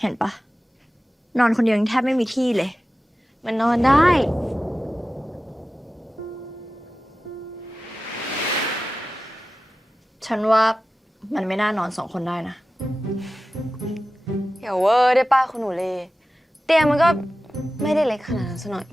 เห็นปะนอนคนเดียวยังแทบไม่มีที่เลย มันนอนได้ ฉันว่ามันไม่น่านอนสองคนได้นะอย่าเวอร์ได้ป้าคุณหนูเลยเตียงมันก็ไม่ได้เล็กขนาดนั้นซะหน่อย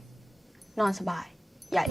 นอนสบาย ใหญ่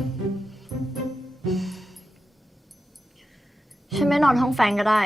ฉันไม่นอนห้องแฟนก็ได้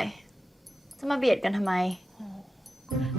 จะมาเบียดกันทำไม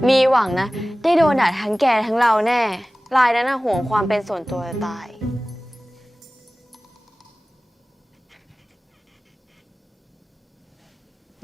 มีหวังนะ ได้โดนด่าทั้งแกทั้งเราแน่ ลายนั้นน่ะห่วงความเป็นส่วนตัวจะตาย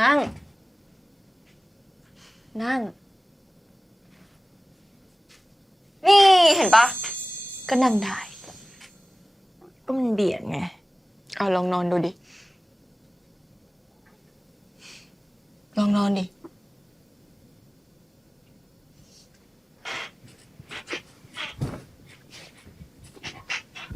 นั่ง นั่ง นี่เห็นปะ ก็นั่งได้ ก็มันเบียดไง เอาลองนอนดูดิ ลองนอนดิ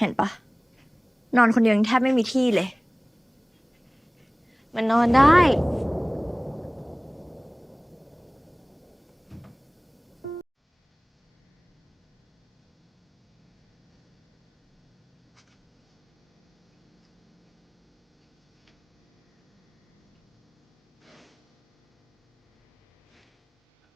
เห็นปะนอนคนเดียวยังแทบไม่มีที่เลย มันนอนได้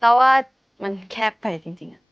เราว่ามันแคบไปจริงๆอะ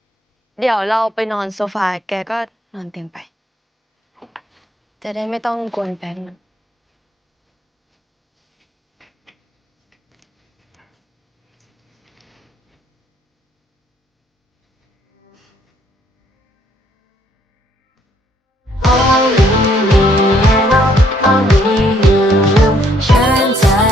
เดี๋ยวเราไปนอนโซฟาแกก็นอนเตียงไป จะได้ไม่ต้องกวนแฟนมัน